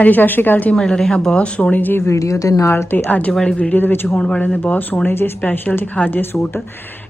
ਹਾਂਜੀ, ਸਤਿ ਸ਼੍ਰੀ ਅਕਾਲ ਜੀ, ਮਿਲ ਰਿਹਾ ਬਹੁਤ ਸੋਹਣੀ ਜੀ ਵੀਡੀਓ ਦੇ ਨਾਲ ਤੇ ਅੱਜ ਵਾਲੀ ਵੀਡੀਓ ਦੇ ਵਿੱਚ ਹੋਣ ਵਾਲੇ ਨੇ ਬਹੁਤ ਸੋਹਣੇ ਜਿਹੇ ਸਪੈਸ਼ਲ ਜਿਹੇ ਖਾਜੇ ਸੂਟ।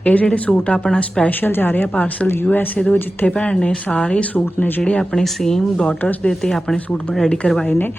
ਇਹ ਜਿਹੜੇ ਸੂਟ ਆਪਣਾ ਸਪੈਸ਼ਲ ਜਾ ਰਿਹਾ ਪਾਰਸਲ ਯੂ ਐਸ ਏ ਦੇ ਜਿੱਥੇ ਭੈਣ ਨੇ ਸਾਰੇ ਸੂਟ ਨੇ ਜਿਹੜੇ ਆਪਣੇ ਸੇਮ ਡਾਟਰਸ ਦੇ ਤੇ ਆਪਣੇ ਸੂਟ ਰੈਡੀ ਕਰਵਾਏ ਨੇ।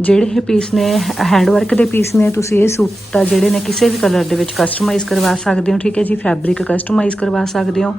ਜਿਹੜੇ ਇਹ ਪੀਸ ਨੇ ਹੈਂਡ ਵਰਕ ਦੇ ਪੀਸ ਨੇ, ਤੁਸੀਂ ਇਹ ਸੂਟ ਤਾਂ ਜਿਹੜੇ ਨੇ ਕਿਸੇ ਵੀ ਕਲਰ ਦੇ ਵਿੱਚ ਕਸਟਮਾਈਜ਼ ਕਰਵਾ ਸਕਦੇ ਹੋ, ਠੀਕ ਹੈ ਜੀ? ਫੈਬਰਿਕ ਕਸਟਮਾਈਜ਼ ਕਰਵਾ ਸਕਦੇ ਹੋ,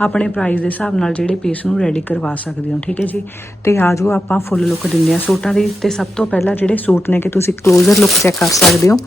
ਆਪਣੇ ਪ੍ਰਾਈਸ ਦੇ ਹਿਸਾਬ ਨਾਲ ਜਿਹੜੇ ਪੀਸ ਨੂੰ ਰੈਡੀ ਕਰਵਾ ਸਕਦੇ ਹੋ, ਠੀਕ ਹੈ ਜੀ? ਤੇ ਆਜੋ ਆਪਾਂ ਫੁੱਲ ਲੁੱਕ ਦਿੰਦੇ ਆ ਸੂਟਾਂ ਦੀ। ਤੇ ਸਭ ਤੋਂ ਪਹਿਲਾਂ ਜਿਹੜੇ ਸੂਟ ਨੇ ਕਿ ਤੁਸੀਂ ਕਲੋਜ਼ਰ ਲੁੱਕ ਚੈੱਕ ਕਰ ਸਕਦੇ ਹੋ।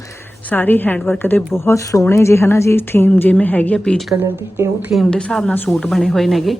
ਸਾਰੀ ਹੈਂਡਵਰਕ ਦੇ ਬਹੁਤ ਸੋਹਣੇ ਜਿਹੇ ਹਨਾ ਜੀ ਥੀਮ ਜਿਵੇਂ ਹੈਗੀ ਆ ਪੀਚ ਕਲਰ ਦੀ, ਤੇ ਉਹ ਥੀਮ ਦੇ ਹਿਸਾਬ ਨਾਲ ਸੂਟ ਬਣੇ ਹੋਏ ਨੇਗੇ।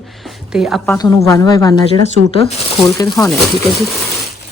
ਤੇ ਆਪਾਂ ਤੁਹਾਨੂੰ ਵਨ ਬਾਈ ਵਨ ਆ ਜਿਹੜਾ ਸੂਟ ਖੋਲ ਕੇ ਦਿਖਾਉਣੇ ਆ, ਠੀਕ ਹੈ ਜੀ?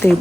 ਤੇ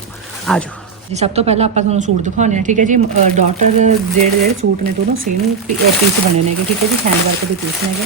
ਆਜੋ ਜੀ, ਸਭ ਤੋਂ ਪਹਿਲਾਂ ਆਪਾਂ ਤੁਹਾਨੂੰ ਸੂਟ ਦਿਖਾਉਣੇ ਆ ਠੀਕ ਹੈ ਜੀ? ਡਾਟਰ ਜਿਹੜੇ ਜਿਹੜੇ ਸੂਟ ਨੇ, ਦੋਨੋਂ ਸੇਮ ਪੀਸ ਬਣੇ ਨੇਗੇ, ਠੀਕ ਹੈ ਜੀ? ਹੈਂਡ ਵਰਕ ਦੇ ਪੀਸ ਨੇਗੇ।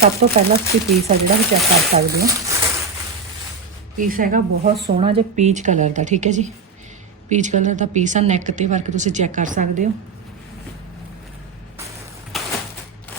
ਸਭ ਤੋਂ ਪਹਿਲਾਂ ਤੁਸੀਂ ਪੀਸ ਆ ਜਿਹੜਾ ਚੈੱਕ ਕਰ ਸਕਦੇ ਹੋ। ਪੀਸ ਹੈਗਾ ਬਹੁਤ ਸੋਹਣਾ ਜਿਹਾ ਪੀਚ ਕਲਰ ਦਾ, ਠੀਕ ਹੈ ਜੀ? ਪੀਚ ਕਲਰ ਦਾ ਪੀਸ ਆ ਨੈਕ ਤੇ ਵਰਕ ਤੁਸੀਂ ਚੈੱਕ ਕਰ ਸਕਦੇ ਹੋ।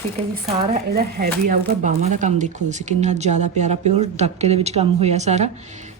ਠੀਕ ਹੈ ਜੀ? ਸਾਰਾ ਇਹਦਾ ਹੈਵੀ ਆਊਗਾ, ਬਾਹਾਂ ਦਾ ਕੰਮ ਦੇਖੋ ਤੁਸੀਂ, ਕਿੰਨਾ ਜ਼ਿਆਦਾ ਪਿਆਰਾ ਪਿਓਰ ਦਬਕੇ ਦੇ ਵਿੱਚ ਕੰਮ ਹੋਇਆ ਸਾਰਾ।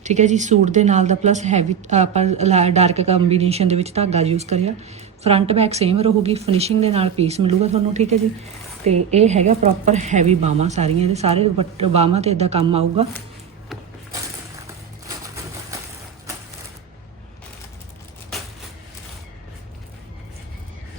ਠੀਕ ਹੈ ਜੀ, ਸੂਟ ਦੇ ਨਾਲ ਦਾ ਪਲੱਸ ਹੈਵੀ ਆਪਾਂ ਡਾਰਕ ਕੰਬੀਨੇਸ਼ਨ ਦੇ ਵਿੱਚ ਧਾਗਾ ਯੂਜ਼ ਕਰਿਆ। ਫਰੰਟ ਬੈਕ ਸੇਮ ਰਹੂਗੀ ਫਿਨਿਸ਼ਿੰਗ ਦੇ ਨਾਲ ਪੀਸ ਮਿਲੂਗਾ ਤੁਹਾਨੂੰ, ਠੀਕ ਹੈ ਜੀ। ਤੇ ਇਹ ਹੈਗਾ ਪ੍ਰੋਪਰ ਹੈਵੀ ਬਾਹਾਂ ਸਾਰੀਆਂ ਦੇ, ਸਾਰੇ ਦੁਪੱਟੇ ਬਾਹਾਂ ਤੇ ਇਦਾਂ ਕੰਮ ਆਊਗਾ।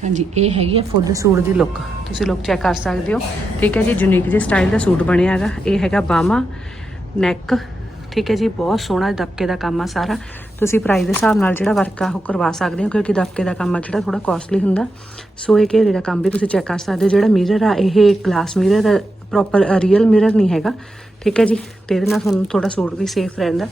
ਹਾਂਜੀ, ਇਹ ਹੈਗੀ ਆ ਫੁੱਲ ਸੂਟ ਦੀ ਲੁੱਕ ਤੁਸੀਂ ਲੁੱਕ ਚੈੱਕ ਕਰ ਸਕਦੇ ਹੋ। ਠੀਕ ਹੈ ਜੀ ਯੂਨੀਕ ਜਿਹੇ ਸਟਾਈਲ ਦਾ ਸੂਟ ਬਣਿਆ ਹੈਗਾ। ਇਹ ਹੈਗਾ ਬਾਹਾਂ ਨੈਕ ਠੀਕ ਹੈ ਜੀ, ਬਹੁਤ ਸੋਹਣਾ ਦਬਕੇ ਦਾ ਕੰਮ ਆ ਸਾਰਾ। ਤੁਸੀਂ ਪ੍ਰਾਈਸ ਦੇ ਹਿਸਾਬ ਨਾਲ ਜਿਹੜਾ ਵਰਕ ਆ ਉਹ ਕਰਵਾ ਸਕਦੇ ਹੋ, ਕਿਉਂਕਿ ਦਬਕੇ ਦਾ ਕੰਮ ਆ ਜਿਹੜਾ ਥੋੜਾ ਕਾਸਟਲੀ ਹੁੰਦਾ। ਸੋ ਇਹ ਘੇਰੇ ਦਾ ਕੰਮ ਵੀ ਤੁਸੀਂ ਚੈੱਕ ਕਰ ਸਕਦੇ ਹੋ, ਜਿਹੜਾ ਮਿਰਰ ਆ, ਇਹ glass mirror proper real mirror ਨਹੀਂ ਹੈਗਾ। ਠੀਕ ਹੈ ਜੀ, ਤੇ ਇਹਦੇ ਨਾਲ ਤੁਹਾਨੂੰ ਥੋੜਾ ਸੂਟ ਵੀ ਸੇਫ ਰਹਿੰਦਾ।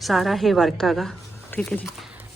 ਸਾਰਾ ਇਹ ਵਰਕ ਹੈਗਾ ਠੀਕ ਹੈ ਜੀ,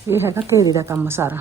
ਇਹ ਹੈਗਾ ਘੇਰੇ ਦਾ ਕੰਮ ਸਾਰਾ।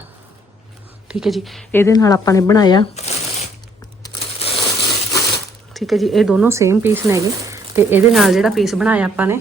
ਠੀਕ ਹੈ ਜੀ, ਇਹਦੇ ਨਾਲ ਆਪਾਂ ਨੇ ਬਣਾਇਆ। ਠੀਕ ਹੈ ਜੀ, ਇਹ ਦੋਨੋਂ ਸੇਮ ਪੀਸ ਨੇਗੇ ਤੇ ਇਹਦੇ ਨਾਲ ਜਿਹੜਾ ਪੀਸ ਬਣਾਇਆ ਆਪਾਂ ਨੇ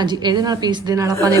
ਹਾਂਜੀ, ਇਹਦੇ ਨਾਲ ਪੀਸ ਦੇ ਨਾਲ ਆਪਾਂ ਨੇ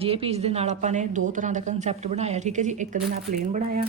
ਜੇ ਪੀਸ ਦੇ ਨਾਲ ਆਪਾਂ ਨੇ ਦੋ ਤਰ੍ਹਾਂ ਦਾ ਕਨਸੈਪਟ ਬਣਾਇਆ, ਠੀਕ ਹੈ ਜੀ? ਇੱਕ ਦੇ ਨਾਲ ਪਲੇਨ ਬਣਾਇਆ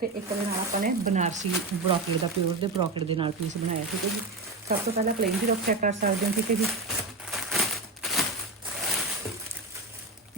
ਤੇ ਇੱਕ ਦੇ ਨਾਲ ਆਪਾਂ ਨੇ ਬਨਾਰਸੀ ਬ੍ਰੋਕਲੀ ਦਾ ਪਿਓਰ ਦੇ ਬ੍ਰੋਕਲੀ ਦੇ ਨਾਲ ਪੀਸ ਬਣਾਇਆ, ਠੀਕ ਹੈ ਜੀ? ਸਭ ਤੋਂ ਪਹਿਲਾਂ ਪਲੇਨ ਦੀ ਲੁੱਕ ਚੈੱਕ ਕਰ ਸਕਦੇ ਹੋ, ਠੀਕ ਹੈ ਜੀ?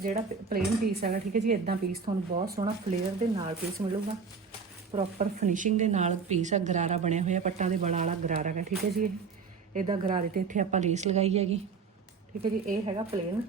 ਜਿਹੜਾ ਪਲੇਨ ਪੀਸ ਹੈਗਾ, ਠੀਕ ਹੈ ਜੀ? ਇਦਾਂ ਪੀਸ ਤੁਹਾਨੂੰ ਬਹੁਤ ਸੋਹਣਾ ਫਲੇਅਰ ਦੇ ਨਾਲ ਪੀਸ ਮਿਲੂਗਾ। ਪ੍ਰੋਪਰ ਫਿਨਿਸ਼ਿੰਗ ਦੇ ਨਾਲ ਪੀਸ ਆ, ਗਰਾਰਾ ਬਣਿਆ ਹੋਇਆ, ਪੱਟਾਂ ਦੇ ਬੜਾ ਵਾਲਾ ਗਰਾਰਾ ਹੈਗਾ, ਠੀਕ ਹੈ ਜੀ ਇਹ? ਇਦਾਂ ਗਰਾਰੇ ਤੇ ਇੱਥੇ ਆਪਾਂ ਲੇਸ ਲਗਾਈ ਹੈਗੀ। ਠੀਕ ਹੈ ਜੀ, ਇਹ ਹੈਗਾ ਪਲੇਨ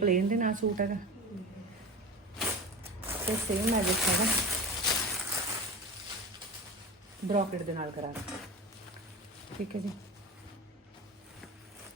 ਪਲੇਨ ਦੇ ਨਾਲ ਸੂਟ ਹੈਗਾ। ਤੇ ਸੇਮ ਮੈਜਿਕ ਹੈਗਾ। ਬ੍ਰੋਕੇਟ ਦੇ ਨਾਲ ਗਰਾਰਾ ਠੀਕ ਹੈ ਜੀ।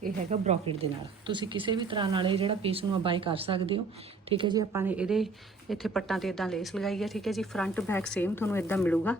ਇਹ ਹੈਗਾ ਬ੍ਰੋਕੇਟ ਦੇ ਨਾਲ। ਤੁਸੀਂ ਕਿਸੇ ਵੀ ਤਰ੍ਹਾਂ ਨਾਲ ਇਹ ਜਿਹੜਾ ਪੀਸ ਨੂੰ ਬਾਈ ਕਰ ਸਕਦੇ ਹੋ। ਠੀਕ ਹੈ ਜੀ, ਆਪਾਂ ਨੇ ਇਹਦੇ ਇੱਥੇ ਪੱਟਾਂ ਤੇ ਇਦਾਂ ਲੇਸ ਲਗਾਈ ਹੈ। ਠੀਕ ਹੈ ਜੀ ਫਰੰਟ ਬੈਕ ਸੇਮ ਤੁਹਾਨੂੰ ਇਦਾਂ ਮਿਲੂਗਾ।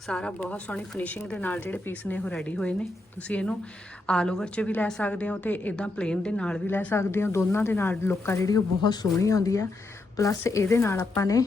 ਸਾਰਾ ਬਹੁਤ ਸੋਹਣੀ ਫਿਨਿਸ਼ਿੰਗ ਦੇ ਨਾਲ ਜਿਹੜੇ ਪੀਸ ਨੇ ਉਹ ਰੈਡੀ ਹੋਏ ਨੇ। ਤੁਸੀਂ ਇਹਨੂੰ ਆਲ ਓਵਰ 'ਚ ਵੀ ਲੈ ਸਕਦੇ ਹੋ ਤੇ ਇਦਾਂ ਪਲੇਨ ਦੇ ਨਾਲ ਵੀ ਲੈ ਸਕਦੇ ਹੋ। ਦੋਨਾਂ ਦੇ ਨਾਲ ਲੁੱਕ ਆ ਜਿਹੜੀ ਉਹ ਬਹੁਤ ਸੋਹਣੀ ਆਉਂਦੀ ਆ। ਪਲੱਸ ਇਹਦੇ ਨਾਲ ਆਪਾਂ ਨੇ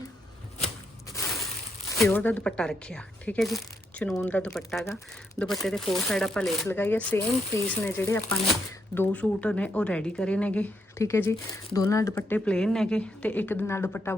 ਪਿਓਰ ਦਾ ਦੁਪੱਟਾ ਰੱਖਿਆ। ਠੀਕ ਹੈ ਜੀ? ਚਨੂਨ ਦਾ ਦੁਪੱਟਾ ਗਾ ਦੁਪੱਟੇ ਦੇ ਫੋਰ ਸਾਈਡ ਆਪਾਂ ਲੇਸ ਲਗਾਈ ਹੈ। ਸੇਮ ਪੀਸ ਨੇ ਜਿਹੜੇ ਆਪਾਂ ਨੇ ਦੋ ਸੂਟ ਨੇ, ਉਹ ਰੈਡੀ ਕਰੇ ਨੇਗੇ। ਠੀਕ ਹੈ ਜੀ? ਦੋਨਾਂ ਦੁਪੱਟੇ ਪਲੇਨ ਨੇਗੇ ਤੇ ਇੱਕ ਦੇ ਨਾਲ ਦੁਪੱਟਾ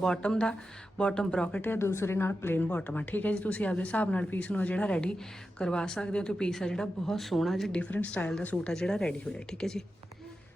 ਬਾਟਮ ਦਾ ਬਾਟਮ ਬ੍ਰੋਕਟ ਹੈ, ਦੂਸਰੇ ਨਾਲ ਪਲੇਨ ਬਾਟਮ ਆ। ਠੀਕ ਹੈ ਜੀ? ਤੁਸੀਂ ਆਪਦੇ ਹਿਸਾਬ ਨਾਲ ਪੀਸ ਨੂੰ ਜਿਹੜਾ ਰੈਡੀ ਕਰਵਾ ਸਕਦੇ ਹੋ ਤੇ ਪੀਸ ਆ ਜਿਹੜਾ ਬਹੁਤ ਸੋਹਣਾ ਜੀ ਡਿਫਰੈਂਟ ਸਟਾਈਲ ਦਾ ਸੂਟ ਆ ਜਿਹੜਾ ਰੈਡੀ ਹੋਇਆ। ਠੀਕ ਹੈ ਜੀ?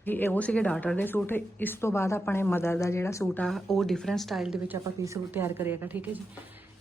ਇਹ ਉਹ ਸੀਗੇ ਡਾਟਰ ਦੇ ਸੂਟ। ਇਸ ਤੋਂ ਬਾਅਦ ਆਪਣੇ ਮਦਰ ਦਾ ਜਿਹੜਾ ਸੂਟ ਆ, ਉਹ ਡਿਫਰੈਂਟ ਸਟਾਈਲ ਦੇ ਵਿੱਚ ਆਪਾਂ ਪੀਸ ਸੂਟ ਤਿਆਰ ਕਰਿਆਗਾ ਠੀਕ ਹੈ ਜੀ?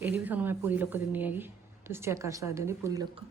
ਇਹਦੀ ਵੀ ਤੁਹਾਨੂੰ ਮੈਂ ਪੂਰੀ ਲੁੱਕ ਦਿੰਨੀ ਹੈਗੀ। ਤੁਸੀਂ ਚੈੱਕ ਕਰ ਸਕਦੇ ਹੋ ਦੀ ਪੂਰੀ ਲੁੱਕ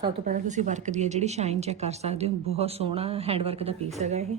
ਸਭ ਤੋਂ ਪਹਿਲਾਂ ਤੁਸੀਂ ਵਰਕ ਦੀ ਜਿਹੜੀ ਸ਼ਾਈਨ ਚੈੱਕ ਕਰ ਸਕਦੇ ਹੋ, ਬਹੁਤ ਸੋਹਣਾ ਹੈਂਡ ਵਰਕ ਦਾ ਪੀਸ ਹੈਗਾ ਇਹ।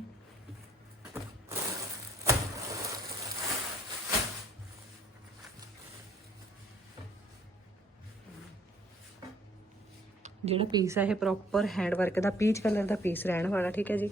ਜਿਹੜਾ ਪੀਸ ਹੈ ਇਹ ਪ੍ਰੋਪਰ ਹੈਂਡ ਵਰਕ ਦਾ ਪੀਚ ਕਲਰ ਦਾ ਪੀਸ ਰਹਿਣ ਵਾਲਾ, ਠੀਕ ਹੈ ਜੀ।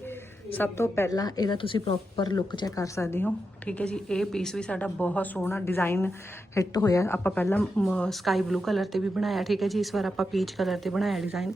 ਸਭ ਤੋਂ ਪਹਿਲਾਂ ਇਹਦਾ ਤੁਸੀਂ ਪ੍ਰੋਪਰ ਲੁੱਕ ਚੈੱਕ ਕਰ ਸਕਦੇ ਹੋ। ਠੀਕ ਹੈ ਜੀ, ਇਹ ਪੀਸ ਵੀ ਸਾਡਾ ਬਹੁਤ ਸੋਹਣਾ ਡਿਜ਼ਾਈਨ ਹਿੱਟ ਹੋਇਆ। ਆਪਾਂ ਪਹਿਲਾਂ ਸਕਾਈ ਬਲੂ ਕਲਰ ਤੇ ਵੀ ਬਣਾਇਆ। ਠੀਕ ਹੈ ਜੀ, ਇਸ ਵਾਰ ਆਪਾਂ ਪੀਚ ਕਲਰ ਤੇ ਬਣਾਇਆ ਡਿਜ਼ਾਈਨ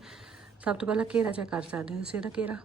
ਸਭ ਤੋਂ ਪਹਿਲਾਂ ਘੇਰਾ ਚੈੱਕ ਕਰ ਸਕਦੇ ਹੋ ਤੁਸੀਂ ਇਹਦਾ ਘੇਰਾ।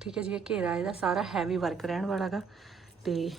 ਠੀਕ ਹੈ ਜੀ, ਇਹ ਘੇਰਾ, ਇਹਦਾ ਸਾਰਾ ਹੈਵੀ ਵਰਕ ਰਹਿਣ ਵਾਲਾਗਾ ਤੇ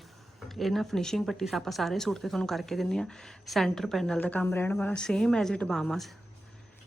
ਇਹ ਨਾ ਫਿਨਿਸ਼ਿੰਗ ਪੱਟੀ ਆਪਾਂ ਸਾਰੇ ਸੂਟ ਤੇ ਤੁਹਾਨੂੰ ਕਰਕੇ ਦਿੰਨੀ ਆ ਸੈਂਟਰ ਪੈਨਲ ਦਾ ਕੰਮ ਰਹਿਣ ਵਾਲਾ ਸੇਮ ਐਜ਼ ਇਟ ਬਾਮਾਸ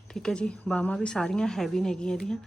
ਠੀਕ ਹੈ ਜੀ ਬਾਹਾਂ ਵੀ ਸਾਰੀਆਂ ਹੈਵੀ ਨੇਗੀਆਂ ਇਹਦੀਆਂ।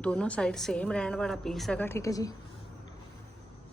ਦੋਨੋਂ ਸਾਈਡ ਸੇਮ ਰਹਿਣ ਵਾਲਾ ਪੀਸ ਹੈਗਾ, ਠੀਕ ਹੈ ਜੀ।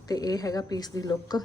ਤੇ ਇਹ ਹੈਗਾ ਪੀਸ ਦੀ ਲੁੱਕ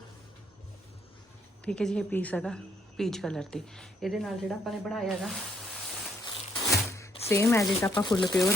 ਠੀਕ ਹੈ ਜੀ, ਇਹ ਪੀਸ ਹੈਗਾ ਪੀਚ ਕਲਰ ਤੇ ਇਹਦੇ ਨਾਲ ਜਿਹੜਾ ਆਪਾਂ ਨੇ ਬਣਾਇਆ ਹੈਗਾ ਸੇਮ ਐਜ ਇਟ ਆਪਾਂ ਫੁੱਲ ਪਿਓਰ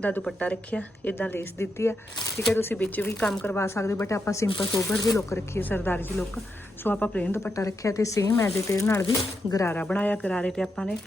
ਦਾ ਦੁਪੱਟਾ ਰੱਖਿਆ ਇਦਾਂ ਲੇਸ ਦਿੱਤੀ ਆ। ਠੀਕ ਹੈ, ਤੁਸੀਂ ਵਿੱਚ ਵੀ ਕੰਮ ਕਰਵਾ ਸਕਦੇ ਹੋ ਬਟ ਆਪਾਂ ਸਿੰਪਲ ਸੋਬਰ ਦੀ ਲੁੱਕ ਰੱਖੀ ਹੈ, ਸਰਦਾਰੀ ਦੀ ਲੁੱਕ ਸੋ ਆਪਾਂ ਪਲੇਨ ਦੁਪੱਟਾ ਰੱਖਿਆ ਤੇ ਸੇਮ ਐਜ ਇਟ ਇਹਦੇ ਨਾਲ ਵੀ ਗਰਾਰਾ ਬਣਾਇਆ, ਗਰਾਰੇ ਤੇ ਆਪਾਂ ਨੇ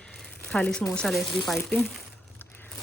ਖਾਲੀ ਸਮੋਸਾ ਲੈਸ ਦੀ ਪਾਈਪਿੰਗ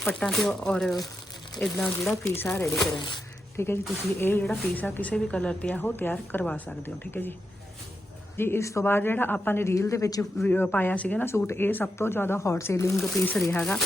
ਪੱਟਾਂ ਤੇ ਔਰ ਇਦਾਂ ਜਿਹੜਾ ਪੀਸ ਆ ਰੈਡੀ ਕਰਾਂ ਠੀਕ ਹੈ ਜੀ, ਤੁਸੀਂ ਇਹ ਜਿਹੜਾ ਪੀਸ ਆ ਕਿਸੇ ਵੀ ਕਲਰ ਤੇ ਆ, ਉਹ ਤਿਆਰ ਕਰਵਾ ਸਕਦੇ ਹੋ, ਠੀਕ ਹੈ ਜੀ। ਜੀ, ਇਸ ਤੋਂ ਬਾਅਦ ਜਿਹੜਾ ਆਪਾਂ ਨੇ ਰੀਲ ਦੇ ਵਿੱਚ ਵੀ- ਪਾਇਆ ਸੀਗਾ ਨਾ ਸੂਟ, ਇਹ ਸਭ ਤੋਂ ਜ਼ਿਆਦਾ ਹੌਟ ਸੇਲਿੰਗ ਪੀਸ ਰਿਹਾਗਾ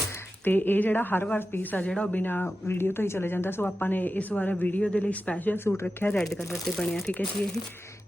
ਤੇ ਇਹ ਜਿਹੜਾ ਹਰ ਵਾਰ ਪੀਸ ਆ ਜਿਹੜਾ ਉਹ ਬਿਨਾ ਵੀਡੀਓ ਤੋਂ ਹੀ ਚਲੇ ਜਾਂਦਾ। ਸੋ ਆਪਾਂ ਨੇ ਇਸ ਵਾਰ ਵੀਡੀਓ ਦੇ ਲਈ ਸਪੈਸ਼ਲ ਸੂਟ ਰੱਖਿਆ ਰੈੱਡ ਕਲਰ ਤੇ ਬਣਿਆ, ਠੀਕ ਹੈ ਜੀ ਇਹ।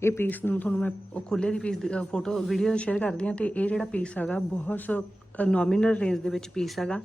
ਇਹ ਪੀਸ ਨੂੰ ਤੁਹਾਨੂੰ ਮੈਂ, ਉਹ ਖੁੱਲੇ ਦੀ ਪੀਸ ਫੋਟੋ ਵੀਡੀਓ ਸ਼ੇਅਰ ਕਰਦੀ ਹਾਂ ਤੇ ਇਹ ਜਿਹੜਾ ਪੀਸ ਹੈਗਾ ਬਹੁਤ ਨੋਮੀਨਲ ਰੇਂਜ ਦੇ ਵਿੱਚ ਪੀਸ ਹੈਗਾ।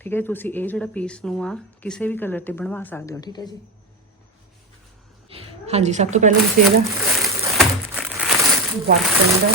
ਠੀਕ ਹੈ, ਤੁਸੀਂ ਇਹ ਜਿਹੜਾ ਪੀਸ ਨੂੰ ਆ ਕਿਸੇ ਵੀ ਕਲਰ ਤੇ ਬਣਵਾ ਸਕਦੇ ਹੋ, ਠੀਕ ਹੈ ਜੀ। ਹਾਂਜੀ, ਸਭ ਤੋਂ ਪਹਿਲਾਂ ਤੁਸੀਂ ਇਹਦਾ ਵਰਕ ਕਰਨਾ।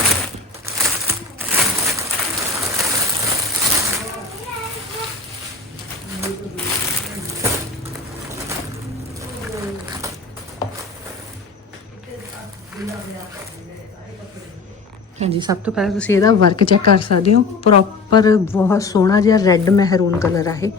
ਹਾਂਜੀ, ਸਭ ਤੋਂ ਪਹਿਲਾਂ ਤੁਸੀਂ ਇਹਦਾ ਵਰਕ ਚੈੱਕ ਕਰ ਸਕਦੇ ਹੋ। ਪ੍ਰੋਪਰ ਬਹੁਤ ਸੋਹਣਾ ਜਿਹਾ ਰੈੱਡ ਮਹਿਰੂਨ ਕਲਰ ਆ ਇਹ।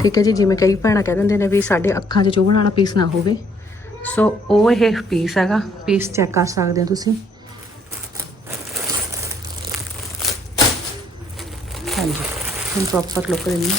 ਠੀਕ ਹੈ ਜੀ, ਜਿਵੇਂ ਕਈ ਭੈਣਾਂ ਕਹਿ ਦਿੰਦੇ ਨੇ ਵੀ ਸਾਡੇ ਅੱਖਾਂ 'ਚ ਚੁਭਣ ਵਾਲਾ ਪੀਸ ਨਾ ਹੋਵੇ। ਸੋ ਉਹ ਇਹ ਪੀਸ ਹੈਗਾ। ਪੀਸ ਚੈੱਕ ਕਰ ਸਕਦੇ ਹੋ ਤੁਸੀਂ। ਹਾਂਜੀ, ਹੁਣ ਪ੍ਰੋਪਰ ਲੁੱਕ ਦੇਣੀ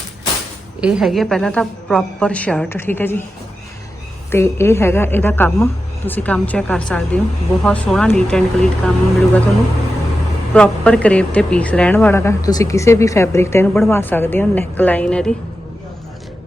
ਇਹ ਹੈਗੀ ਆ ਪਹਿਲਾਂ ਤਾਂ ਪ੍ਰੋਪਰ ਸ਼ਰਟ ਠੀਕ ਹੈ ਜੀ। ਤੇ ਇਹ ਹੈਗਾ ਇਹਦਾ ਕੰਮ। ਤੁਸੀਂ ਕੰਮ ਚੈੱਕ ਕਰ ਸਕਦੇ ਹੋ। ਬਹੁਤ ਸੋਹਣਾ ਨੀਟ ਐਂਡ ਕਲੀਟ ਕੰਮ ਮਿਲੂਗਾ ਤੁਹਾਨੂੰ। ਪ੍ਰੋਪਰ ਕਰੇਪ ਤੇ ਪੀਸ ਰਹਿਣ ਵਾਲਾ ਗਾ। ਤੁਸੀਂ ਕਿਸੇ ਵੀ ਫੈਬਰਿਕ ਤੇ ਇਹਨੂੰ ਬਣਵਾ ਸਕਦੇ ਹੋ ਨੈਕ ਲਾਈਨ ਇਹਦੀ।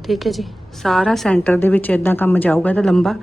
ਠੀਕ ਹੈ ਜੀ। ਸਾਰਾ ਸੈਂਟਰ ਦੇ ਵਿੱਚ ਇਦਾਂ ਕੰਮ ਜਾਊਗਾ, ਇਹਦਾ ਲੰਬਾ।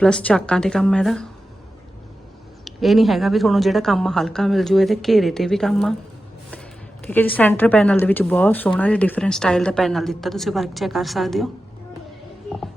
ਪਲੱਸ ਚਾਕਾਂ ਤੇ ਕੰਮ ਇਹਦਾ। ਇਹ ਨਹੀਂ ਹੈਗਾ ਵੀ ਤੁਹਾਨੂੰ ਜਿਹੜਾ ਕੰਮ ਹਲਕਾ ਮਿਲ ਜੂ, ਇਹਦੇ ਘੇਰੇ ਤੇ ਵੀ ਕੰਮ ਆ। ਠੀਕ ਹੈ ਜੀ। ਸੈਂਟਰ ਪੈਨਲ ਦੇ ਵਿੱਚ ਬਹੁਤ ਸੋਹਣਾ ਜਿਹਾ ਡਿਫਰੈਂਟ ਸਟਾਈਲ ਦਾ ਪੈਨਲ ਦਿੱਤਾ, ਤੁਸੀਂ ਵਰਕ ਚੈੱਕ ਕਰ ਸਕਦੇ ਹੋ।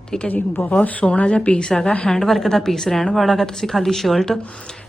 ਠੀਕ ਹੈ ਜੀ, ਬਹੁਤ ਸੋਹਣਾ ਜਿਹਾ ਪੀਸ ਹੈਗਾ ਹੈਂਡ ਵਰਕ ਦਾ ਪੀਸ ਰਹਿਣ ਵਾਲਾ ਹੈਗਾ, ਤੁਸੀਂ ਖਾਲੀ ਸ਼ਰਟ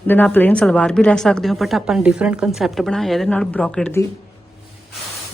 ਦੇ ਨਾਲ ਪਲੇਨ ਸਲਵਾਰ ਵੀ ਲੈ ਸਕਦੇ ਹੋ ਬਟ ਆਪਾਂ ਨੇ ਡਿਫਰੈਂਟ ਕਨਸੈਪਟ ਬਣਾਇਆ, ਇਹਦੇ ਨਾਲ ਬ੍ਰੋਕਟ ਦੀ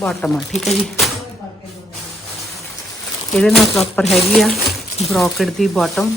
ਬਾਟਮ ਆ, ਠੀਕ ਹੈ ਜੀ। ਇਹਦੇ ਨਾਲ ਪ੍ਰੋਪਰ ਹੈਗੀ ਆ ਬ੍ਰੋਕਟ ਦੀ ਬਾਟਮ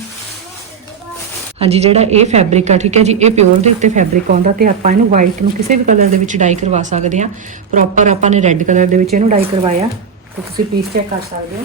ਹਾਂਜੀ, ਜਿਹੜਾ ਇਹ ਫੈਬਰਿਕ ਆ, ਠੀਕ ਹੈ ਜੀ, ਇਹ ਪਿਓਰ ਦੇ ਉੱਤੇ ਫੈਬਰਿਕ ਆਉਂਦਾ ਤੇ ਆਪਾਂ ਇਹਨੂੰ ਵਾਈਟ ਨੂੰ ਕਿਸੇ ਵੀ ਕਲਰ ਦੇ ਵਿੱਚ ਡਾਈ ਕਰਵਾ ਸਕਦੇ ਆ ਪ੍ਰੋਪਰ ਆਪਾਂ ਨੇ ਰੈੱਡ ਕਲਰ ਦੇ ਵਿੱਚ ਇਹਨੂੰ ਡਾਈ ਕਰਵਾਇਆ, ਤੇ ਤੁਸੀਂ ਪੀਸ ਚੈੱਕ ਕਰ ਸਕਦੇ ਹੋ।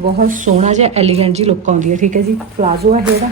ਬਹੁਤ ਸੋਹਣਾ ਜਿਹਾ ਐਲੀਗੈਂਟ ਜੀ ਲੁੱਕ ਆਉਂਦੀ ਹੈ, ਠੀਕ ਹੈ ਜੀ? ਪਲਾਜ਼ੋ ਹੈ ਇਹਦਾ।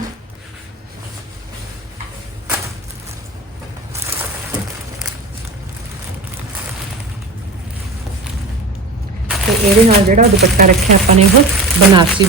ਤੇ ਇਹਦੇ ਨਾਲ ਜਿਹੜਾ ਦੁਪੱਟਾ ਰੱਖਿਆ ਆਪਾਂ ਨੇ ਉਹ ਬਨਾਰਸੀ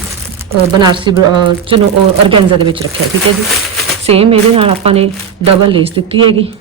ਬਨਾਰਸੀ ਚਲੋ ਆਰਗੈਂਜ਼ਾ ਦੇ ਵਿੱਚ ਰੱਖਿਆ, ਠੀਕ ਹੈ ਜੀ? ਸੇਮ ਇਹਦੇ ਨਾਲ ਆਪਾਂ ਨੇ ਡਬਲ ਲੇਸ ਦਿੱਤੀ ਹੈਗੀ।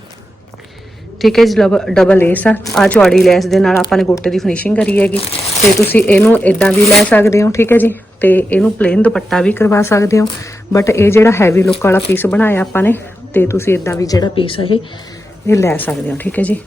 ਠੀਕ ਹੈ ਜੀ ਡਬਲ ਲੇਸ ਆ। ਆ ਚੌੜੀ ਲੈਸ ਦੇ ਨਾਲ ਆਪਾਂ ਨੇ ਗੋਟੇ ਦੀ ਫਿਨਿਸ਼ਿੰਗ ਕਰੀ ਹੈਗੀ। ਤੇ ਤੁਸੀਂ ਇਹਨੂੰ ਇਦਾਂ ਵੀ ਲੈ ਸਕਦੇ ਹੋ, ਠੀਕ ਹੈ ਜੀ? ਤੇ ਇਹਨੂੰ ਪਲੇਨ ਦੁਪੱਟਾ ਵੀ ਕਰਵਾ ਸਕਦੇ ਹੋ। ਬਟ ਇਹ ਜਿਹੜਾ ਹੈਵੀ ਲੁੱਕ ਵਾਲਾ ਪੀਸ ਬਣਾਇਆ ਆਪਾਂ ਨੇ, ਤੇ ਤੁਸੀਂ ਇਦਾਂ ਵੀ ਜਿਹੜਾ ਪੀਸ ਹੈ ਇਹ ਇਹ ਲੈ ਸਕਦੇ ਹੋ, ਠੀਕ ਹੈ ਜੀ?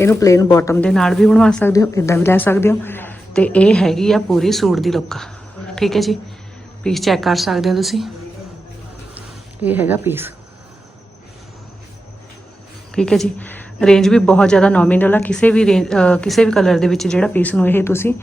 ਇਹਨੂੰ ਪਲੇਨ ਬਾਟਮ ਦੇ ਨਾਲ ਵੀ ਬਣਵਾ ਸਕਦੇ ਹੋ ਇਦਾਂ ਵੀ ਲੈ ਸਕਦੇ ਹੋ। ਤੇ ਇਹ ਹੈਗੀ ਆ ਪੂਰੀ ਸੂਟ ਦੀ ਲੁੱਕ ਠੀਕ ਹੈ ਜੀ? ਪੀਸ ਚੈੱਕ ਕਰ ਸਕਦੇ ਹੋ ਤੁਸੀਂ? ਇਹ ਹੈਗਾ ਪੀਸ ਠੀਕ ਹੈ ਜੀ? ਰੇਂਜ ਵੀ ਬਹੁਤ ਜ਼ਿਆਦਾ ਨੋਮੀਨਲ ਆ, ਕਿਸੇ ਵੀ ਰੇਂਜ ਕਿਸੇ ਵੀ ਕਲਰ ਦੇ ਵਿੱਚ ਜਿਹੜਾ ਪੀਸ ਨੂੰ ਇਹ ਤੁਸੀਂ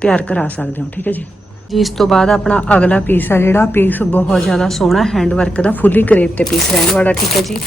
ਤਿਆਰ ਕਰਾ ਸਕਦੇ ਹੋ, ਠੀਕ ਹੈ ਜੀ? ਜੀ, ਇਸ ਤੋਂ ਬਾਅਦ ਆਪਣਾ ਅਗਲਾ ਪੀਸ ਆ ਜਿਹੜਾ ਪੀਸ ਬਹੁਤ ਜ਼ਿਆਦਾ ਸੋਹਣਾ ਹੈਂਡ ਵਰਕ ਦਾ, ਫੁੱਲੀ ਕਰੇਪ ਤੇ ਪੀਸ ਰਹਿਣ ਵਾਲਾ, ਠੀਕ ਹੈ ਜੀ?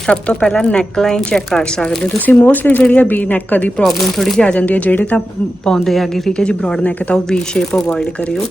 ਸਭ ਤੋਂ ਪਹਿਲਾਂ ਨੈਕ ਲਾਈਨ ਚੈੱਕ ਕਰ ਸਕਦੇ ਹੋ। ਤੁਸੀਂ ਮੋਸਟਲੀ ਜਿਹੜੀ ਆ ਬੀ ਨੈਕ ਦੀ ਪ੍ਰੋਬਲਮ ਥੋੜੀ ਜਿਹੀ ਆ ਜਾਂਦੀ ਹੈ ਜਿਹੜੇ ਤਾਂ ਪਾਉਂਦੇ ਆਗੇ ਠੀਕ ਹੈ ਜੀ ਬ੍ਰੌਡ ਨੈਕ ਤਾਂ ਉਹ ਵੀ ਸ਼ੇਪ ਅਵੋਇਡ ਕਰਿਓ।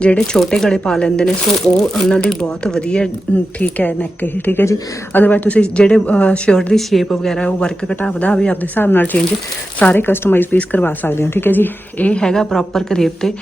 ਜਿਹੜੇ ਛੋਟੇ ਗਲੇ ਪਾ ਲੈਂਦੇ ਨੇ, ਸੋ ਉਹ ਉਹਨਾਂ ਲਈ ਬਹੁਤ ਵਧੀਆ ਠੀਕ ਹੈ ਨੈਕ ਇਹ, ਠੀਕ ਹੈ ਜੀ। ਅਦਰਵਾਇਜ਼ ਤੁਸੀਂ ਜਿਹੜੇ ਸ਼ਰਟ ਦੀ ਸ਼ੇਪ ਵਗੈਰਾ, ਉਹ ਵਰਕ ਘਟਾ ਵਧਾ ਵੀ ਆਪਣੇ ਹਿਸਾਬ ਨਾਲ ਚੇਂਜ ਸਾਰੇ ਕਸਟਮਾਈਜ਼ ਪੀਸ ਕਰਵਾ ਸਕਦੇ ਹੋ, ਠੀਕ ਹੈ ਜੀ। ਇਹ ਹੈਗਾ ਪ੍ਰੋਪਰ ਕਰੇਪ ਤੇ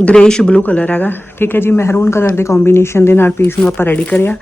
ਗ੍ਰੇਸ਼ ਬਲੂ ਕਲਰ ਹੈਗਾ, ਠੀਕ ਹੈ ਜੀ। ਮਹਿਰੂਨ ਕਲਰ ਦੇ ਕੰਬੀਨੇਸ਼ਨ ਦੇ ਨਾਲ ਪੀਸ ਨੂੰ ਆਪਾਂ ਰੈਡੀ ਕਰਿਆ।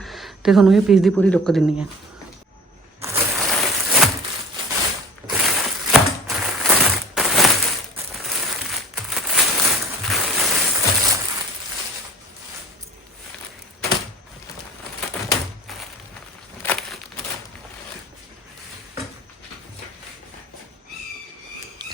ਤੇ ਤੁਹਾਨੂੰ ਇਹ ਪੀਸ ਦੀ ਪੂਰੀ ਲੁੱਕ ਦਿੰਨੀ ਹੈ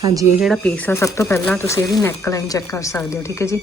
ਹਾਂਜੀ, ਇਹ ਜਿਹੜਾ ਪੀਸ ਆ, ਸਭ ਤੋਂ ਪਹਿਲਾਂ ਤੁਸੀਂ ਇਹਦੀ ਨੈਕ ਲਾਈਨ ਚੈੱਕ ਕਰ ਸਕਦੇ ਹੋ, ਠੀਕ ਹੈ ਜੀ?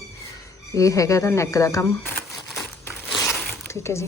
ਇਹ ਹੈਗਾ ਇਹਦਾ ਨੈਕ ਦਾ ਕੰਮ। ਠੀਕ ਹੈ ਜੀ?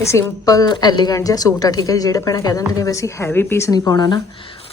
ਇਹ ਸਿੰਪਲ ਐਲੀਗੈਂਟ ਜਿਹਾ ਸੂਟ ਆ, ਠੀਕ ਹੈ ਜੀ? ਜਿਹੜੇ ਪਹਿਲਾਂ ਕਹਿ ਦਿੰਦੇ ਨੇ ਵੀ ਅਸੀਂ ਹੈਵੀ ਪੀਸ ਨਹੀਂ ਪਾਉਣਾ ਨਾ,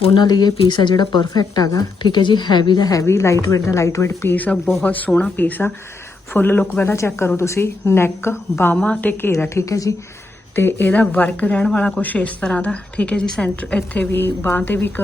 ਉਹਨਾਂ ਲਈ ਇਹ ਪੀਸ ਆ ਜਿਹੜਾ ਪਰਫੈਕਟ ਹੈਗਾ, ਠੀਕ ਹੈ ਜੀ? ਹੈਵੀ ਦਾ ਹੈਵੀ ਲਾਈਟ ਵੇਟ ਦਾ ਲਾਈਟ ਵੇਟ ਪੀਸ ਆ, ਬਹੁਤ ਸੋਹਣਾ ਪੀਸ ਆ। ਫੁੱਲ ਲੁੱਕ ਪਹਿਲਾਂ ਚੈੱਕ ਕਰੋ ਤੁਸੀਂ ਨੈਕ ਬਾਹਾਂ ਤੇ ਘੇਰਾ, ਠੀਕ ਹੈ ਜੀ? ਤੇ ਇਹਦਾ ਵਰਕ ਰਹਿਣ ਵਾਲਾ ਕੁਝ ਇਸ ਤਰ੍ਹਾਂ ਦਾ, ਠੀਕ ਹੈ ਜੀ? ਸੈਂਟਰ ਇੱਥੇ ਵੀ ਬਾਂਹ ਤੇ ਵੀ ਇੱਕ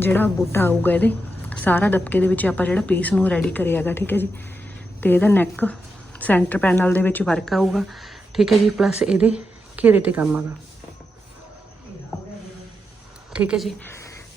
ਜਿਹੜਾ ਬੂਟਾ ਆਊਗਾ ਇਹਦੇ, ਸਾਰਾ ਦਬਕੇ ਦੇ ਵਿੱਚ ਆਪਾਂ ਜਿਹੜਾ ਪੀਸ ਨੂੰ ਰੈਡੀ ਕਰਿਆਗਾ ਠੀਕ ਹੈ ਜੀ? ਤੇ ਇਹਦਾ ਨੈਕ ਸੈਂਟਰ ਪੈਨਲ ਦੇ ਵਿੱਚ ਵਰਕ ਆਊਗਾ, ਠੀਕ ਹੈ ਜੀ? ਪਲੱਸ ਇਹਦੇ ਘੇਰੇ ਤੇ ਕੰਮ ਆਗਾ ਠੀਕ ਹੈ ਜੀ।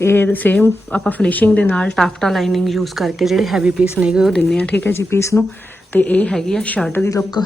ਇਹ ਸੇਮ ਆਪਾਂ ਫਿਨਿਸ਼ਿੰਗ ਦੇ ਨਾਲ ਟਾਫਟਾ ਲਾਈਨਿੰਗ ਯੂਜ਼ ਕਰਕੇ ਜਿਹੜੇ ਹੈਵੀ ਪੀਸ ਨੇਗੇ ਉਹ ਦਿੰਨੇ ਆ, ਠੀਕ ਹੈ ਜੀ ਪੀਸ ਨੂੰ। ਤੇ ਇਹ ਹੈਗੀ ਆ ਸ਼ਰਟ ਦੀ ਲੁੱਕ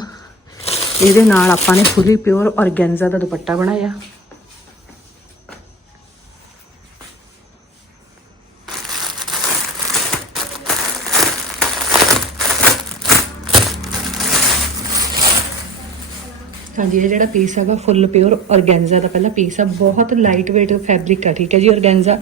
ਇਹਦੇ ਨਾਲ ਆਪਾਂ ਨੇ ਫੁੱਲੀ ਪਿਓਰ ਔਰਗੈਂਜ਼ਾ ਦਾ ਦੁਪੱਟਾ ਬਣਾਇਆ। ਹਾਂਜੀ, ਇਹ ਜਿਹੜਾ ਪੀਸ ਹੈਗਾ ਫੁੱਲ ਪਿਓਰ ਔਰਗੈਂਜ਼ਾ ਦਾ ਪਹਿਲਾ ਪੀਸ ਹੈ ਬਹੁਤ ਲਾਈਟ weight ਫੈਬਰਿਕ ਆ, ਠੀਕ ਹੈ ਜੀ ਔਰਗੈਂਜ਼ਾ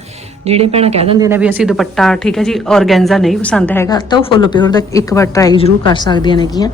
ਜਿਹੜੇ ਭੈਣਾਂ ਕਹਿ ਦਿੰਦੇ ਨੇ ਵੀ ਅਸੀਂ ਦੁਪੱਟਾ, ਠੀਕ ਹੈ ਜੀ ਔਰਗੈਂਜ਼ਾ ਨਹੀਂ ਪਸੰਦ ਹੈਗਾ, ਤਾਂ ਉਹ ਫੁੱਲ ਪਿਓਰ ਦਾ ਇੱਕ ਵਾਰ ਟਰਾਈ ਜ਼ਰੂਰ ਕਰ ਸਕਦੀਆਂ ਨੇਗੀਆਂ।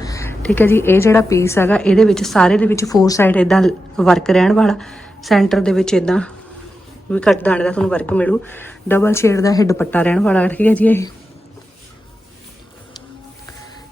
ਠੀਕ ਹੈ ਜੀ, ਇਹ ਜਿਹੜਾ ਪੀਸ ਹੈਗਾ, ਇਹਦੇ ਵਿੱਚ ਸਾਰੇ ਦੇ ਵਿੱਚ ਫੋਰ ਸਾਈਡ ਇਦਾਂ ਵਰਕ ਰਹਿਣ ਵਾਲਾ। ਸੈਂਟਰ ਦੇ ਵਿੱਚ ਇਦਾਂ ਵੀ ਕੱਟ ਦਾਣੇ ਦਾ ਤੁਹਾਨੂੰ ਵਰਕ ਮਿਲੂ। ਡਬਲ ਸ਼ੇਡ ਦਾ ਇਹ ਦੁਪੱਟਾ ਰਹਿਣ ਵਾਲਾ, ਠੀਕ ਹੈ ਜੀ, ਇਹ।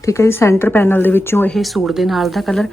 ਠੀਕ ਹੈ ਜੀ ਸੈਂਟਰ ਪੈਨਲ ਦੇ ਵਿੱਚੋਂ ਇਹ ਸੂਟ ਦੇ ਨਾਲ ਦਾ ਕਲਰ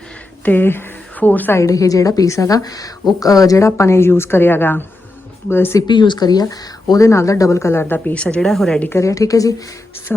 ਤੇ ਫੋਰ ਸਾਈਡ ਇਹ ਜਿਹੜਾ ਪੀਸ ਹੈਗਾ ਉਹ ਅਹ, ਜਿਹੜਾ ਆਪਾਂ ਨੇ ਯੂਜ਼ ਕਰਿਆਗਾ ਸਿੱਪੀ ਯੂਜ਼ ਕਰੀ ਆ ਉਹਦੇ ਨਾਲ ਦਾ ਡਬਲ ਕਲਰ ਦਾ ਪੀਸ ਆ ਜਿਹੜਾ ਉਹ ਰੈਡੀ ਕਰਿਆ ਠੀਕ ਹੈ ਜੀ?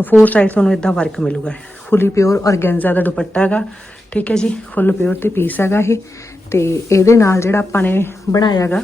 ਫੋਰ ਸਾਈਡ ਤੁਹਾਨੂੰ ਇਦਾਂ ਵਰਕ ਮਿਲੂਗਾ। ਫੁੱਲੀ ਪਿਓਰ ਔਰਗੈਂਜ਼ਾ ਦਾ ਦੁਪੱਟਾ ਹੈਗਾ ਠੀਕ ਹੈ ਜੀ? ਫੁੱਲ ਪਿਓਰ ਤੇ ਪੀਸ ਹੈਗਾ ਇਹ ਤੇ ਇਹਦੇ ਨਾਲ ਜਿਹੜਾ ਆਪਾਂ ਨੇ ਬਣਾਇਆਗਾ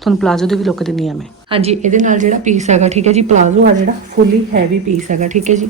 ਤੁਹਾਨੂੰ ਪਲਾਜ਼ੋ ਦੀ ਵੀ ਲੁੱਕ ਦਿੰਨੀ ਆ ਮੈਂ। ਹਾਂਜੀ ਇਹਦੇ ਨਾਲ ਜਿਹੜਾ ਪੀਸ ਹੈਗਾ ਠੀਕ ਹੈ ਜੀ? ਪਲਾਜ਼ੋ ਆ ਜਿਹੜਾ ਫੁੱਲੀ ਹੈਵੀ ਪੀਸ ਹੈਗਾ ਠੀਕ ਹੈ ਜੀ?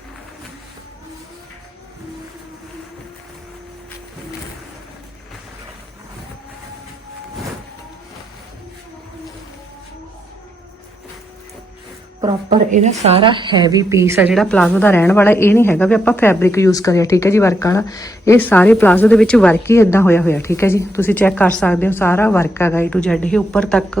ਪ੍ਰੋਪਰ ਇਹਦਾ ਸਾਰਾ ਹੈਵੀ ਪੀਸ ਆ ਜਿਹੜਾ ਪਲਾਜ਼ੋ ਦਾ ਰਹਿਣ ਵਾਲਾ, ਇਹ ਨਹੀਂ ਹੈਗਾ ਵੀ ਆਪਾਂ ਫੈਬਰਿਕ ਯੂਜ਼ ਕਰਿਆ ਠੀਕ ਹੈ ਜੀ ਵਰਕ ਵਾਲਾ। ਇਹ ਸਾਰੇ ਪਲਾਜ਼ੋ ਦੇ ਵਿੱਚ ਵਰਕ ਹੀ ਇਦਾਂ ਹੋਇਆ ਹੋਇਆ, ਠੀਕ ਹੈ ਜੀ। ਤੁਸੀਂ ਚੈੱਕ ਕਰ ਸਕਦੇ ਹੋ, ਸਾਰਾ ਵਰਕ ਹੈਗਾ A ਟੂ Z, ਇਹ ਉੱਪਰ ਤੱਕ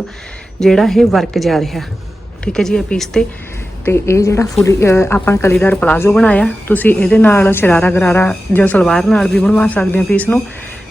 ਜਿਹੜਾ ਇਹ ਵਰਕ ਜਾ ਰਿਹਾ। ਠੀਕ ਹੈ ਜੀ, ਇਹ ਪੀਸ ਤੇ। ਤੇ ਇਹ ਜਿਹੜਾ ਫੁੱਲ ਆਪਾਂ ਕਲੀਦਾਰ ਪਲਾਜ਼ੋ ਬਣਾਇਆ, ਤੁਸੀਂ ਇਹਦੇ ਨਾਲ ਸ਼ਰਾਰਾ ਗਰਾਰਾ ਜਾਂ ਸਲਵਾਰ ਨਾਲ ਵੀ ਬਣਵਾ ਸਕਦੇ ਹੋ ਪੀਸ ਨੂੰ।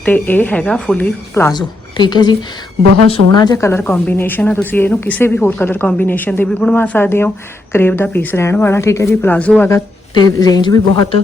ਤੇ ਇਹ ਹੈਗਾ ਫੁੱਲੀ ਪਲਾਜ਼ੋ। ਠੀਕ ਹੈ ਜੀ। ਬਹੁਤ ਸੋਹਣਾ ਜਿਹਾ ਕਲਰ ਕੰਬੀਨੇਸ਼ਨ ਹੈ ਤੁਸੀਂ ਇਹਨੂੰ ਕਿਸੇ ਵੀ ਹੋਰ ਕਲਰ ਕੰਬੀਨੇਸ਼ਨ ਦੇ ਵੀ ਬਣਵਾ ਸਕਦੇ ਹੋ। ਕਰੇਵ ਦਾ ਪੀਸ ਰਹਿਣ ਵਾਲਾ, ਠੀਕ ਹੈ ਜੀ। ਪਲਾਜ਼ੋ ਹੈਗਾ ਤੇ ਰੇਂਜ ਵੀ ਬਹੁਤ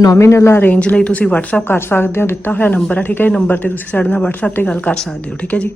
ਨੋਮੀਨਲ ਆ। ਰੇਂਜ ਲਈ ਤੁਸੀਂ WhatsApp ਕਰ ਸਕਦੇ ਹੋ। ਦਿੱਤਾ ਹੋਇਆ ਨੰਬਰ ਆ, ਠੀਕ ਹੈ ਇਹ ਨੰਬਰ ਤੇ ਤੁਸੀਂ ਸਾਡੇ ਨਾਲ WhatsApp ਤੇ ਗੱਲ ਕਰ ਸਕਦੇ ਹੋ, ਠੀਕ ਹੈ ਜੀ।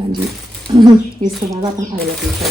ਹਾਂਜੀ। ਇਸ ਤੋਂ ਬਾਅਦ ਆਪਾਂ ਅਗਲਾ ਪੀਸ ਹੈ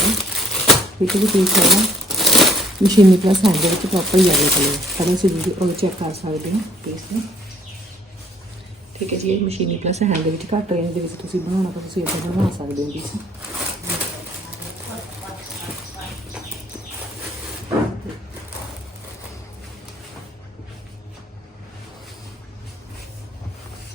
ਠੀਕ ਹੈ ਜੀ ਪੀਸ ਹੈ ਮਸ਼ੀਨੀ ਪਲੱਸ ਹੈਂਡ ਦੇ ਵਿੱਚ ਪ੍ਰੋਪਰ ਯੈਲੋ ਕਲਰ ਪਹਿਲਾਂ ਤੁਸੀਂ ਵੀਡੀਓ ਉਹ ਚੈੱਕ ਕਰ ਸਕਦੇ ਹਾਂ ਪੀਸ ਨੂੰ। ਠੀਕ ਹੈ ਜੀ, ਇਹ ਮਸ਼ੀਨੀ ਪਲੱਸ ਹੈਂਡ ਦੇ ਵਿੱਚ ਘੱਟ ਰੇਂਜ ਦੇ ਵਿੱਚ ਤੁਸੀਂ ਬਣਾਉਣਾ ਤਾਂ ਤੁਸੀਂ ਇਦਾਂ ਬਣਾ ਸਕਦੇ ਹੋ ਪੀਸ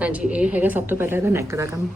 ਹਾਂਜੀ, ਇਹ ਹੈਗਾ ਸਭ ਤੋਂ ਪਹਿਲਾਂ ਇਹਦਾ ਨੈਕ ਦਾ ਕੰਮ।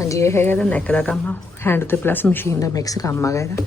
ਹਾਂਜੀ, ਇਹ ਹੈਗਾ ਇਹਦਾ ਨੈਕ ਦਾ ਕੰਮ ਹੈਂਡ ਤੇ ਪਲੱਸ ਮਸ਼ੀਨ ਦਾ ਮਿਕਸ ਕੰਮ ਆਗਾ ਇਹਦਾ।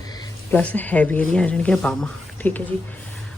ਪਲੱਸ ਹੈਵੀ ਇਹਦੀਆਂ ਜਿਹੜੀਆਂ ਬਾਹਾਂ। ਠੀਕ ਹੈ ਜੀ।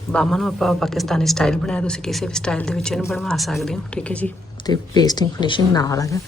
ਬਾਹਾਂ ਨੂੰ ਆਪਾਂ ਪਾਕਿਸਤਾਨੀ ਸਟਾਈਲ ਬਣਾਇਆ, ਤੁਸੀਂ ਕਿਸੇ ਵੀ ਸਟਾਈਲ ਦੇ ਵਿੱਚ ਇਹਨੂੰ ਬਣਵਾ ਸਕਦੇ ਹੋ, ਠੀਕ ਹੈ ਜੀ? ਤੇ ਪੇਸਟਿੰਗ ਫਿਨਿਸ਼ਿੰਗ ਨਾਲ ਹੈਗਾ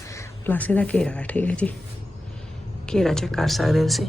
ਪਲੱਸ ਇਹਦਾ ਘੇਰਾ ਹੈ, ਠੀਕ ਹੈ ਜੀ? ਘੇਰਾ ਚੈੱਕ ਕਰ ਸਕਦੇ ਹੋ ਤੁਸੀਂ।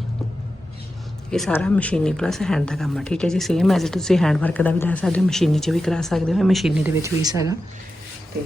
ਇਹ ਸਾਰਾ ਮਸ਼ੀਨੀ ਪਲੱਸ ਹੈਂਡ ਦਾ ਕੰਮ ਆ, ਠੀਕ ਹੈ ਜੀ? ਸੇਮ ਐਜ਼ ਤੁਸੀਂ ਹੈਂਡ ਵਰਕ ਦਾ ਵੀ ਲੈ ਸਕਦੇ ਹੋ, ਮਸ਼ੀਨੀ 'ਚ ਵੀ ਕਰਾ ਸਕਦੇ ਹੋ, ਇਹ ਮਸ਼ੀਨੀ ਦੇ ਵਿੱਚ ਵੀ ਇਸ ਹੈਗਾ। ਤੇ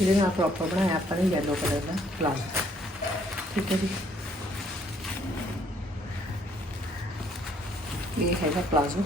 ਇਹਦੇ ਨਾਲ ਪ੍ਰੋਪਰ ਬਣਾਇਆ, ਆਪਾਂ ਨੇ yellow ਕਲਰ ਦਾ ਪਲਾਜ਼ੋ ਠੀਕ ਹੈ ਜੀ। ਇਹ ਹੈਗਾ ਪਲਾਜ਼ੋ।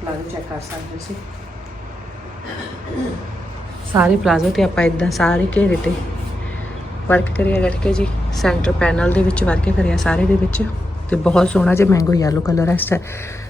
ਪਲਾਜ਼ੋ ਚੈੱਕ ਕਰ ਸਕਦੇ ਹੋ ਤੁਸੀਂ। ਸਾਰੇ ਪਲਾਜ਼ੋ ਤੇ ਆਪਾਂ ਇਦਾਂ ਸਾਰੇ ਘੇਰੇ ਤੇ ਵਰਕ ਕਰਿਆ ਕਰਕੇ ਜੀ ਸੈਂਟਰ ਪੈਨਲ ਦੇ ਵਿੱਚ ਵਰਕ ਕਰਿਆ ਸਾਰੇ ਦੇ ਵਿੱਚ। ਤੇ ਬਹੁਤ ਸੋਹਣਾ ਜਿਹਾ ਮੈਂਗੋ ਯੈਲੋ ਕਲਰ ਹੈ, ਇਸ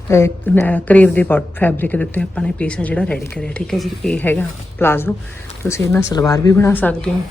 ਕਰੇਵ ਦੇ ਪੌਟ ਫੈਬਰਿਕ ਦੇ ਉੱਤੇ ਆਪਾਂ ਨੇ ਪੀਸ ਆ ਜਿਹੜਾ ਰੈਡੀ ਕਰਿਆ, ਠੀਕ ਹੈ ਜੀ? ਇਹ ਹੈਗਾ ਪਲਾਜ਼ੋ ਤੁਸੀਂ ਇਹਨਾਂ ਸਲਵਾਰ ਵੀ ਬਣਾ ਸਕਦੇ ਹੋ।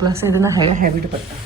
ਪਲੱਸ ਇਹਦੇ ਨਾਲ ਹੈਗਾ ਹੈਵੀ ਦੁਪੱਟਾ।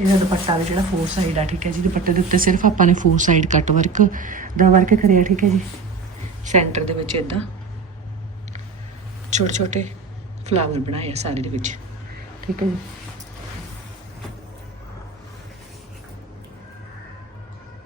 ਇਹਦਾ ਦੁਪੱਟਾ ਵੀ ਜਿਹੜਾ ਫੋਰ ਸਾਈਡ ਆ, ਠੀਕ ਹੈ ਜੀ? ਦੁਪੱਟੇ ਦੇ ਉੱਤੇ ਸਿਰਫ ਆਪਾਂ ਨੇ ਫੋਰ ਸਾਈਡ ਕੱਟ ਵਰਕ ਦਾ ਵਰਕ ਕਰਿਆ, ਠੀਕ ਹੈ ਜੀ? ਸੈਂਟਰ ਦੇ ਵਿੱਚ ਇਦਾਂ ਛੋਟੇ ਛੋਟੇ ਫਲਾਵਰ ਬਣਾਏ ਆ ਸਾਰੇ ਦੇ ਵਿੱਚ। ਠੀਕ ਹੈ ਜੀ।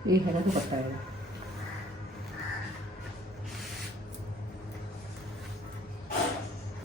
ਇਹ ਹੈਗਾ ਦੁਪੱਟਾ ਇਹਦਾ।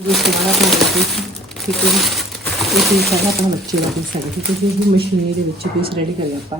ਜਿਸ ਤਰ੍ਹਾਂ ਦਾ ਆਪਣਾ ਠੀਕ ਹੈ ਇਹ ਪੀਸ ਆਪਣਾ ਬੱਚੇ ਦਾ ਪੀਸ ਹੈਗਾ, ਠੀਕ ਹੈ ਜੀ। ਇਹ ਦੇ ਵਿੱਚ ਪੀਸ ਰੈਡੀ ਕਰਿਆ ਆਪਾਂ।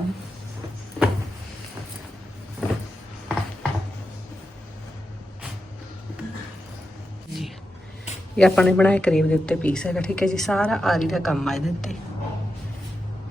ਇਹ ਆਪਾਂ ਨੇ ਬਣਾਇਆ ਕਰੀਮ ਦੇ ਉੱਤੇ ਪੀਸ ਹੈਗਾ, ਠੀਕ ਹੈ ਜੀ, ਸਾਰਾ ਆਰੀ ਦਾ ਕੰਮ ਆ ਇਹਦੇ ਉੱਤੇ।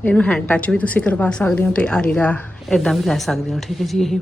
ਇਹਨੂੰ ਹੈਂਡ ਟੱਚ ਵੀ ਤੁਸੀਂ ਕਰਵਾ ਸਕਦੇ ਹੋ ਤੇ ਆਰੀ ਦਾ ਇਦਾਂ ਵੀ ਲੈ ਸਕਦੇ ਹੋ, ਠੀਕ ਹੈ ਜੀ, ਇਹ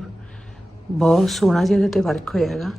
ਬਹੁਤ ਸੋਹਣਾ ਜਿਹਾ ਇਹਦੇ ਤੇ ਵਰਕ ਹੋਇਆ ਹੈਗਾ।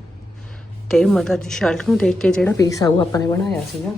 ਤੇ ਮਦਰ ਦੀ ਸ਼ਰਟ ਨੂੰ ਦੇਖ ਕੇ ਜਿਹੜਾ ਪੀਸ ਆ ਉਹ ਆਪਾਂ ਨੇ ਬਣਾਇਆ ਸੀਗਾ।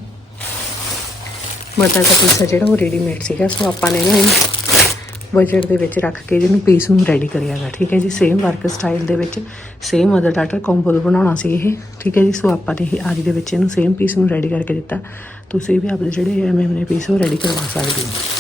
ਮਦਰ ਦਾ ਪੀਸ ਆ ਜਿਹੜਾ ਉਹ ਰੈਡੀਮੇਡ ਸੀਗਾ, ਸੋ ਆਪਾਂ ਨੇ ਨਾ ਇਹਨੂੰ ਬਜਟ ਦੇ ਵਿੱਚ ਰੱਖ ਕੇ ਜਿਹਨੂੰ ਪੀਸ ਨੂੰ ਰੈਡੀ ਕਰਿਆਗਾ, ਠੀਕ ਹੈ ਜੀ? ਸੇਮ ਵਰਕ ਸਟਾਈਲ ਦੇ ਵਿੱਚ ਸੇਮ ਅਦਰ ਡਾਟਰ ਕੰਬੋ ਬਣਾਉਣਾ ਸੀ ਇਹ, ਠੀਕ ਹੈ ਜੀ? ਸੋ ਆਪਾਂ ਨੇ ਇਹ ਆਰੀ ਦੇ ਵਿੱਚ ਇਹਨੂੰ ਸੇਮ ਪੀਸ ਨੂੰ ਰੈਡੀ ਕਰਕੇ ਦਿੱਤਾ। ਤੁਸੀਂ ਵੀ ਆਪਣੇ ਜਿਹੜੇ ਐਵੇਂ ਐਵੇਂ ਪੀਸ ਉਹ ਰੈਡੀ ਕਰਵਾ ਸਕਦੇ ਹੋ।